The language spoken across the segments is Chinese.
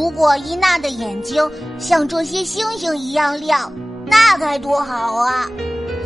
如果伊娜的眼睛像这些星星一样亮，那该多好啊！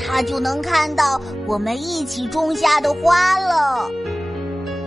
她就能看到我们一起种下的花了。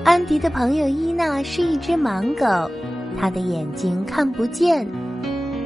安迪的朋友伊娜是一只盲狗，她的眼睛看不见。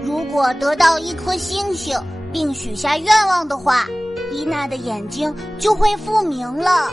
如果得到一颗星星并许下愿望的话，伊娜的眼睛就会复明了。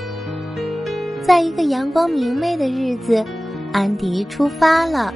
在一个阳光明媚的日子，安迪出发了。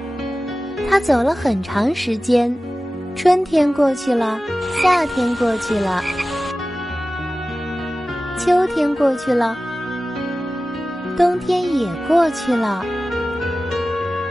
他走了很长时间，春天过去了，夏天过去了，秋天过去了，冬天也过去了。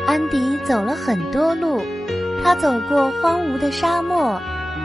安迪走了很多路，他走过荒芜的沙漠，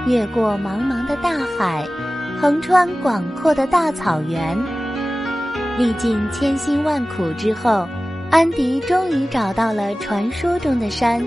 越过茫茫的大海，横穿广阔的大草原。历尽千辛万苦之后，安迪终于找到了传说中的山。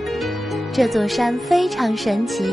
这座山非常神奇，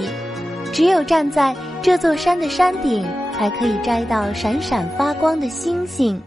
只有站在这座山的山顶，才可以摘到闪闪发光的星星。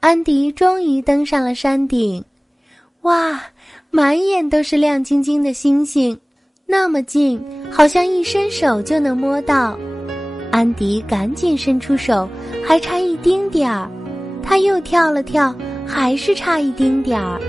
安迪终于登上了山顶，哇，满眼都是亮晶晶的星星，那么近，好像一伸手就能摸到。安迪赶紧伸出手，还差一丁点儿，他又跳了跳，还是差一丁点儿，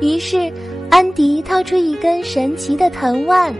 于是。安迪掏出一根神奇的藤蔓，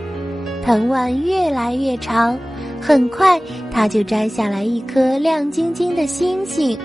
藤蔓越来越长，很快他就摘下来一颗亮晶晶的星星。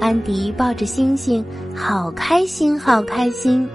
安迪抱着星星，好开心，好开心。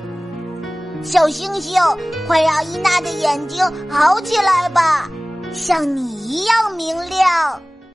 小星星，快让伊娜的眼睛好起来吧，像你一样明亮。